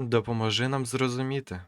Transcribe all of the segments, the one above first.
Допоможи нам зрозуміти,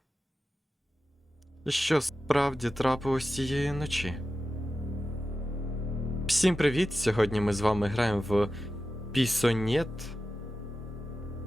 що справді трапилось цієї ночі. Всім привіт! Сьогодні ми з вами граємо в Пісонєт.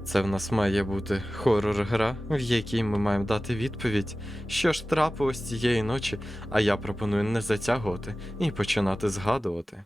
Це в нас має бути хорор-гра, в якій ми маємо дати відповідь, що ж трапилось цієї ночі, а я пропоную не затягувати і починати згадувати.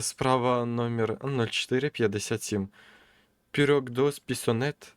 Справа номер 0457. Пірок дос Пісонет.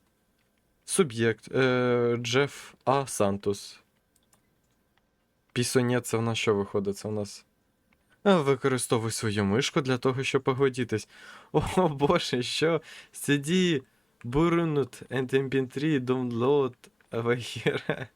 Суб'єкт е, Джеф А. Сантос. Пісонет це в нас що виходить? Це в нас. Використовуй свою мишку для того, щоб погодітись. О боже, що? Сиді, бурнут, MP3, download, авагіра.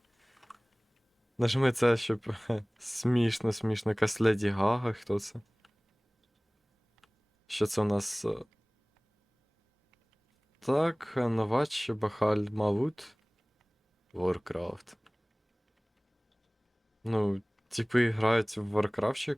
Нажми це, щоб смішно, смішно. Якась Леді Гага, хто це? Що це у нас? е, Так, Новач, Бахаль, Мавут. Warcraft. Ну, типи грають в Warcraftчик.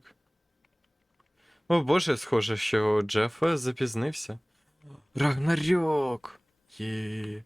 О боже, схоже, що Джеф запізнився. Рагнарьок! Є.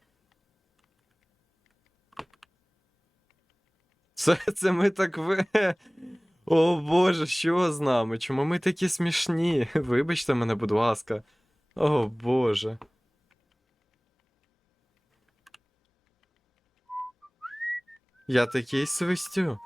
Це, це ми так ви. О боже, що з нами? Чому ми такі смішні? Вибачте мене, будь ласка. О боже. Я такий свистю.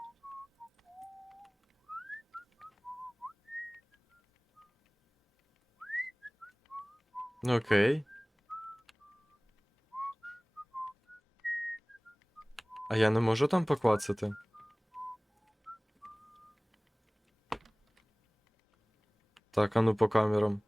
Окей. А я не можу там поклацати? Так, а ну по камерам.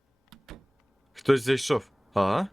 Хтось зайшов. А?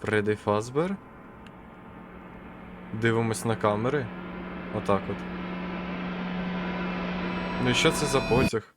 Фредді Фазбер? Дивимось на камери. Отак от. Ну і що це за потяг?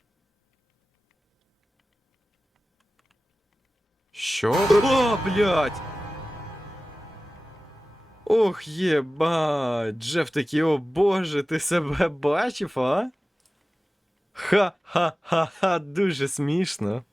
Що? О, блядь! Ох, єбать! Джеф такий, о боже, ти себе бачив, а? Ха-ха-ха-ха, дуже смішно.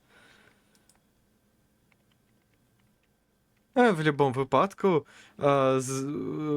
Е, в будь-якому випадку, а, з,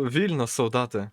вільно, солдати.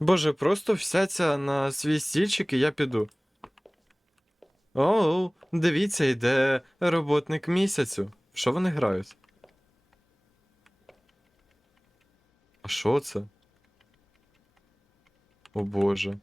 Боже, просто всяться на свій стільчик і я піду. Оу, дивіться, йде роботник місяцю. Що вони грають? А що це? О боже.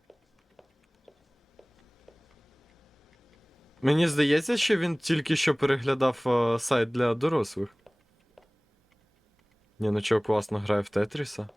Мені здається, що він тільки що переглядав е, сайт для дорослих. Ні, ну чого класно грає в Тетріса.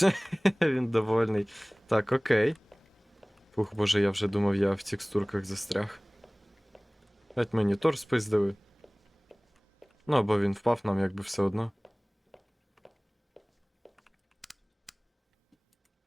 Він довольний. Так, окей. Фух, боже, я вже думав, я в текстурках застряг. Геть монітор спиздили. Ну, або він впав нам якби все одно.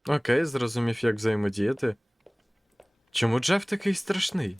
Окей, зрозумів, як взаємодіяти. Чому Джеф такий страшний?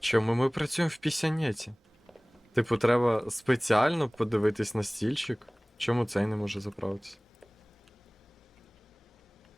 Чому ми працюємо в пісянеті? Типу, треба спеціально подивитись на стільчик? Чому цей не може заправитися?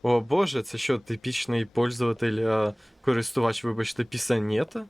О боже, це що, типічний пользователь, а, користувач, вибачте, пісанета?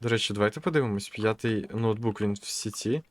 До речі, давайте подивимось. П'ятий ноутбук він в сіті.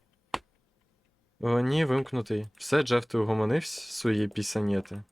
О, ні, вимкнутий. Все, Джеф, ти угомонив свої пісанети.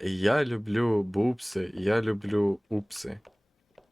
Я люблю бупси, я люблю упси.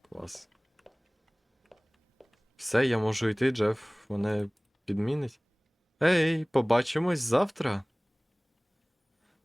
Клас. Все, я можу йти, Джеф мене підмінить. Ей, побачимось завтра.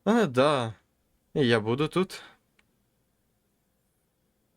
А, да. І я буду тут.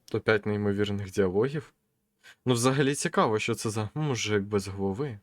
То п'ять неймовірних діалогів. Ну, взагалі цікаво, що це за мужик без голови.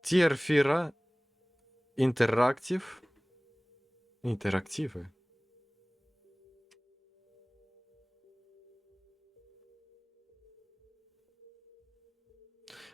Тірфіра. Інтерактив. Інтерактиви.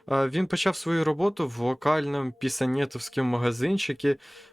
Він почав свою роботу в локальному пісанєтовському магазинчику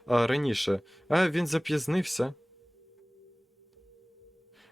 раніше. А він запізнився.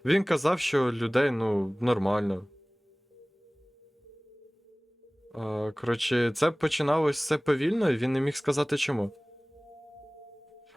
Він казав, що людей, ну, нормально. А, коротше, це починалось все повільно, і він не міг сказати чому.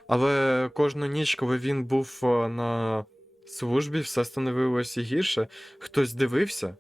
Але кожну ніч, коли він був на службі, все становилося гірше. Хтось дивився,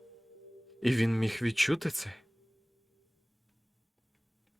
і він міг відчути це.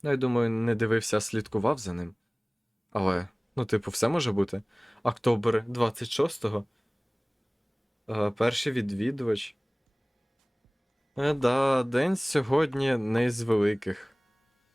Ну, я думаю, не дивився, а слідкував за ним. Але, ну, типу, все може бути. Октобер 26-го. Е, Перший відвідувач. Е, да, день сьогодні не з великих.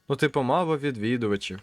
Ну, типу, мало відвідувачів.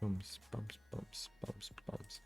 Памс, памс, памс, памс, памс.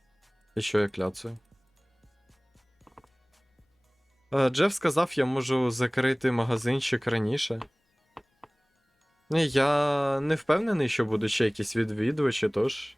І що я кляцаю? Е, Джеф сказав, я можу закрити магазинчик раніше. Я не впевнений, що будуть ще якісь відвідувачі, тож.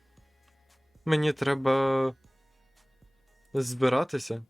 Мені треба збиратися.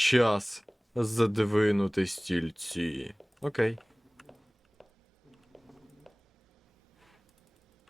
Час задвинути стільці. Окей.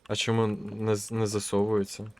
А чому не, не засовується?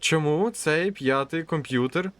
Чому цей п'ятий комп'ютер?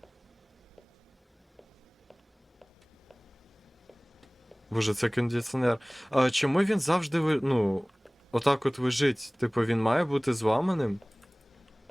Боже, це кондиціонер. А чому він завжди ви... ну, отак от лежить? Типу, він має бути зламаним?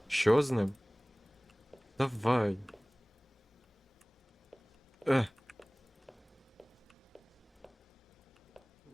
Що з ним? Давай. Е.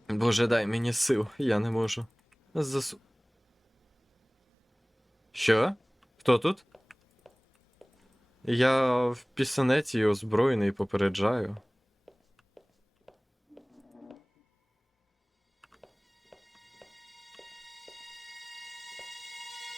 Боже, дай мені сил, я не можу. Засу. Що? Хто тут? Я в пісенеті озброєний попереджаю.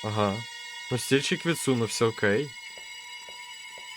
Ага. Ну, стільчик відсунувся, окей.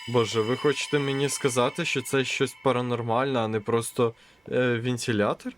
Боже, ви хочете мені сказати, що це щось паранормальне, а не просто е, вентилятор?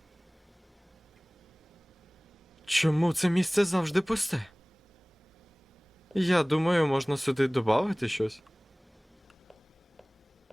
Чому це місце завжди пусте? Я думаю, можна сюди додати щось.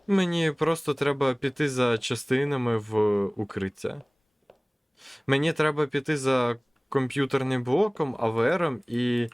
Мені просто треба піти за частинами в укриття. Мені треба піти за комп'ютерним блоком, АВРом і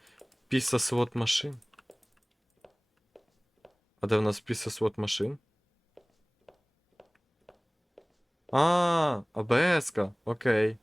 піса слот машин. А де в нас піса слот машин? А, АБС-ка, окей.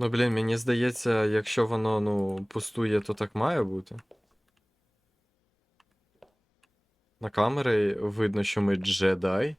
Ну, блін, мені здається, якщо воно, ну, пустує, то так має бути. На камери видно, що ми джедай.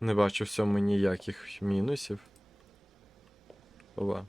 Не бачу в цьому ніяких мінусів. Ова.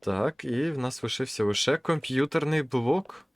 Так, і в нас лишився лише комп'ютерний блок.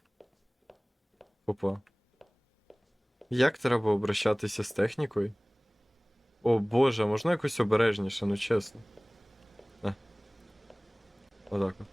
Опа. Як треба обращатися з технікою? О боже, можна якось обережніше, ну чесно. Не. Отак от.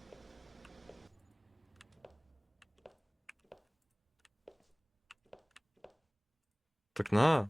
Так на.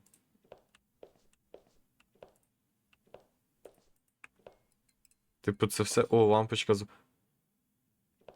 Типу, це все. О, лампочка з.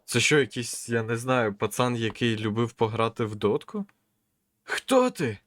Це що, якийсь, я не знаю, пацан, який любив пограти в дотку? Хто ти?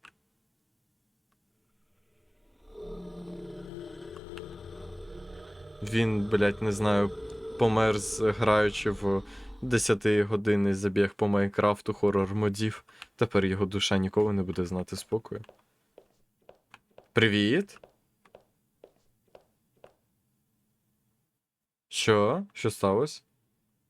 Він, блядь, не знаю, помер з граючи в 10 годинний забіг по Майнкрафту хоррор модів. Тепер його душа ніколи не буде знати спокою. Привіт. Що? Що сталося?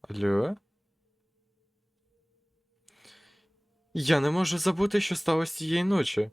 Алло? Я не можу забути, що сталося тієї ночі.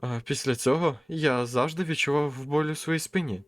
А після цього я завжди відчував боль у своїй спині.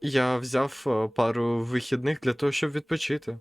Я взяв е, пару вихідних для того, щоб відпочити.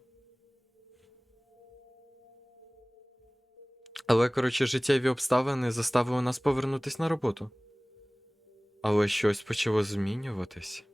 Але, коротше, життєві обставини заставили нас повернутися на роботу. Але щось почало змінюватись.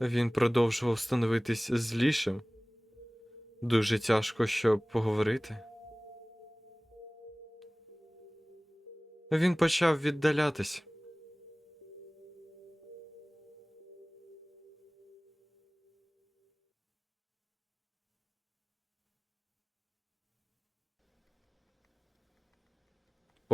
Він продовжував становитись злішим. Дуже тяжко, щоб поговорити. Він почав віддалятись.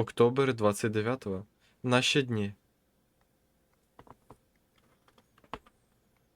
Октобер 29-го. Наші дні.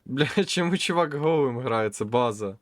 Бля, чому чувак голим грає? Це база.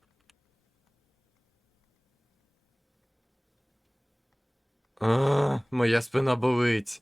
А, моя спина болить.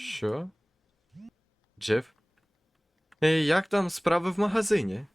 Що? Джеф? Ей, як там справи в магазині?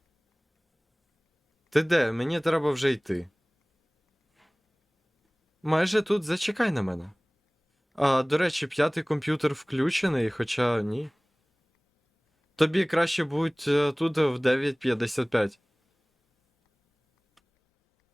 Ти де? Мені треба вже йти. Майже тут зачекай на мене. А, до речі, п'ятий комп'ютер включений, хоча ні. Тобі краще будь е, тут в 9.55.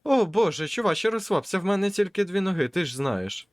О, боже, чуваче, розслабся, в мене тільки дві ноги, ти ж знаєш.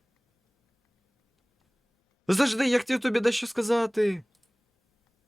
Завжди, я хотів тобі дещо сказати.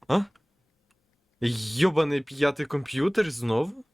А? Йобаний п'ятий комп'ютер знову?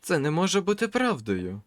Це не може бути правдою.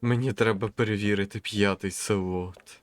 Мені треба перевірити п'ятий слот.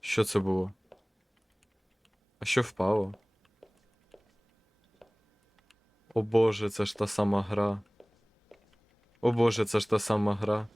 Що це було? А що впало? О боже, це ж та сама гра. О боже, це ж та сама гра.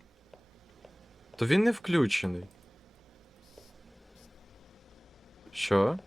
То він не включений. Що?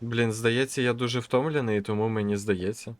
Блін, здається, я дуже втомлений, тому мені здається.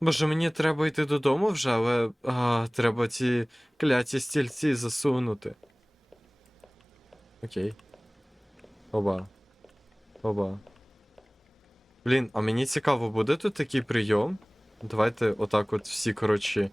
Боже, мені треба йти додому вже, але а, треба ці кляті стільці засунути. Окей. Оба. Оба. Блін, а мені цікаво, буде тут такий прийом? Давайте отак от всі, коротше,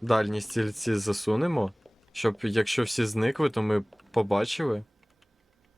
дальні стільці засунемо. Щоб якщо всі зникли, то ми побачили.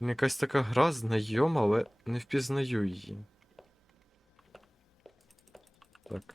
Якась така гра знайома, але не впізнаю її. Так.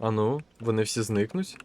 А ну, вони всі зникнуть?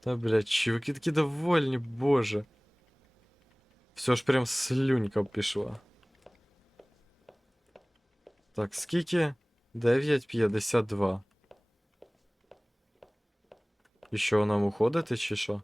Та, блядь, чуваки такі довольні, боже. Все ж прям слюнька пішла. Так, скільки? 9.52. І що нам уходити, чи що?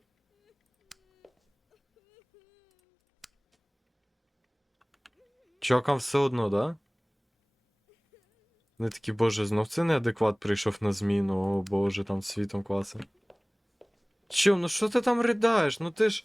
Чувакам все одно, да? Не такі, боже, знов це неадекват прийшов на зміну. О боже, там світом класи. Чо, ну що ти там ридаєш? Ну ти ж.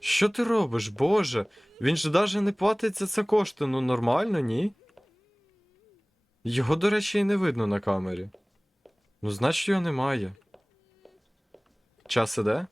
Що ти робиш, боже? Він ж даже не платить за це кошти, ну нормально, ні? Його, до речі, і не видно на камері. Ну, значить, його немає. Час іде?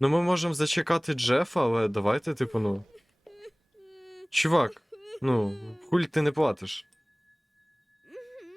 Ну, ми можемо зачекати Джефа, але давайте, типу, ну. Чувак, ну, хуль ти не платиш.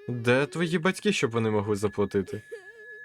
Де твої батьки, щоб вони могли заплатити?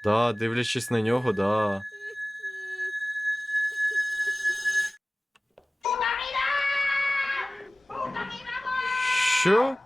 Да, дивлячись на нього, да. Що?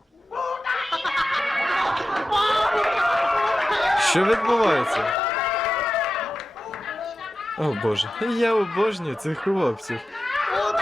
Що відбувається? О боже, я обожнюю цих хлопців.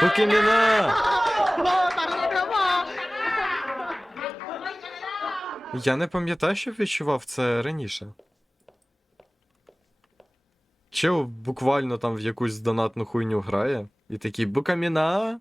Покеміна! Я не пам'ятаю, що відчував це раніше. Чел буквально там в якусь донатну хуйню грає і такий букаміна.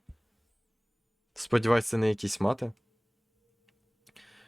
Сподіваюсь, це не якісь мати.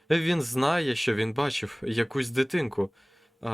Він знає, що він бачив якусь дитинку а,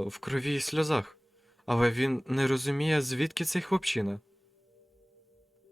в крові і сльозах, але він не розуміє, звідки цей хлопчина.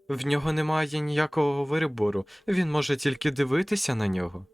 В нього немає ніякого вибору, він може тільки дивитися на нього.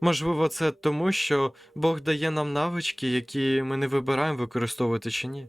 Можливо, це тому, що Бог дає нам навички, які ми не вибираємо використовувати чи ні.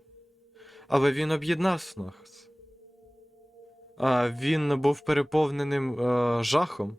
Але він об'єднав нас. А він був переповненим е, жахом.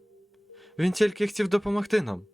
Він тільки хотів допомогти нам.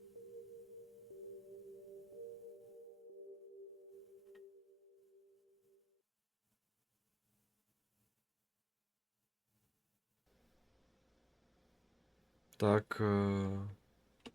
Так. Е...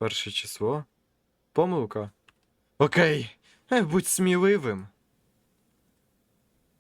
Перше число. Помилка. Окей. Е, будь сміливим.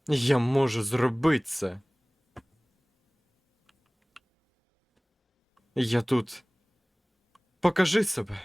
Я можу зробити це. Я тут. Покажи себе.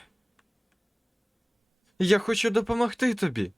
Я хочу допомогти тобі.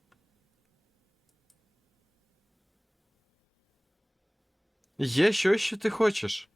Є щось, що ти хочеш.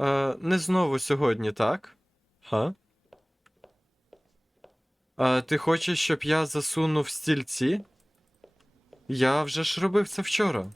Е, не знову сьогодні, так? Га? Е, ти хочеш, щоб я засунув стільці? Я вже ж робив це вчора.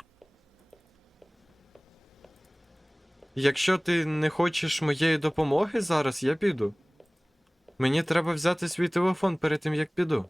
Якщо ти не хочеш моєї допомоги зараз, я піду. Мені треба взяти свій телефон перед тим, як піду.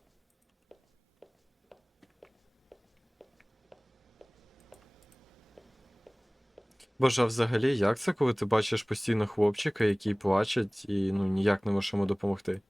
Боже, а взагалі, як це, коли ти бачиш постійно хлопчика, який плачеть і ну ніяк не можеш йому допомогти?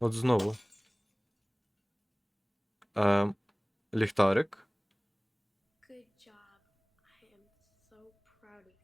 От знову. Ем, ліхтарик.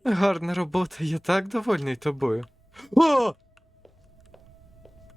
Гарна робота, я так довольний тобою. О!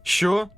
Що?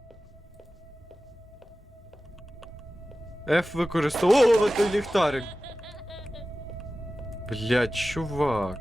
F використовувати ліхтарик. Блять, чувак.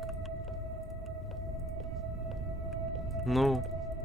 Ну.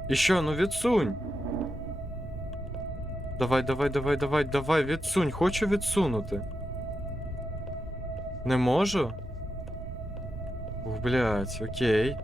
І що, ну відсунь. Давай, давай, давай, давай, давай, відсунь. Хочу відсунути. Не можу? Ух, блядь, окей.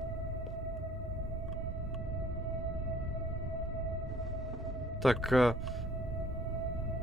Так, е,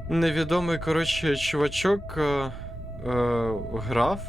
невідомий, коротше, чувачок е, е, грав.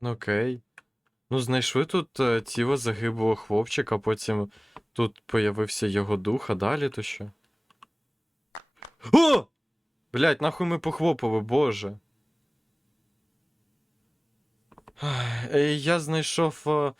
Окей. Ну, знайшли тут е, тіло загиблого хлопчика, потім тут появився його дух, а далі то що? О! Блять, нахуй ми похлопали, боже. Ай, Я знайшов е,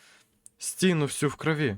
стіну всю в крові.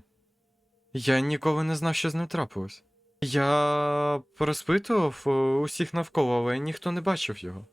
Я ніколи не знав, що з ним трапилось. Я порозпитував е, усіх навколо, але ніхто не бачив його.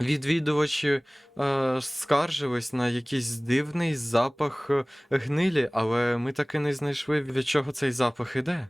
Відвідувачі е, скаржились на якийсь дивний запах е, гнилі, але ми таки не знайшли, від чого цей запах іде.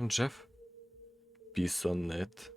Джеф? Пісонет.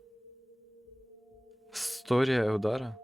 Історія Еудара.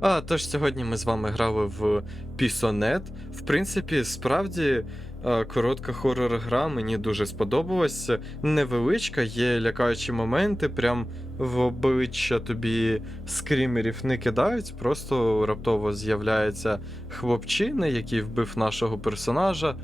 А, тож сьогодні ми з вами грали в Пісонет. В принципі, справді коротка хорор-гра мені дуже сподобалась. Невеличка, є лякаючі моменти, прям в обличчя тобі скрімерів не кидають, просто раптово з'являється хлопчина, який вбив нашого персонажа.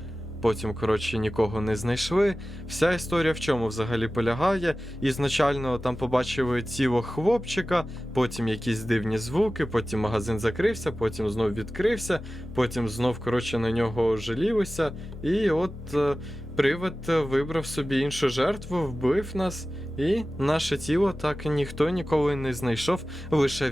Потім, коротше, нікого не знайшли. Вся історія в чому взагалі полягає. Ізначально там побачили тіло хлопчика, потім якісь дивні звуки, потім магазин закрився, потім знов відкрився, потім знов, коротше, на нього жалілися. І от е, привид е, вибрав собі іншу жертву, вбив нас, і наше тіло так ніхто ніколи не знайшов, лише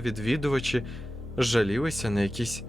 відвідувачі жалілися на якісь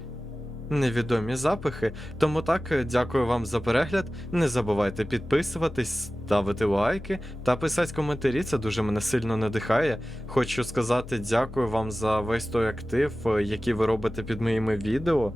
невідомі запахи. Тому так, е, дякую вам за перегляд. Не забувайте підписуватись, ставити лайки та писати коментарі. Це дуже мене сильно надихає. Хочу сказати дякую вам за весь той актив, е, який ви робите під моїми відео.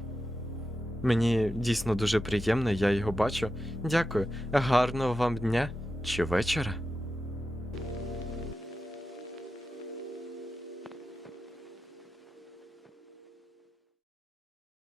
Мені дійсно дуже приємно, я його бачу. Дякую. Гарного вам дня чи вечора.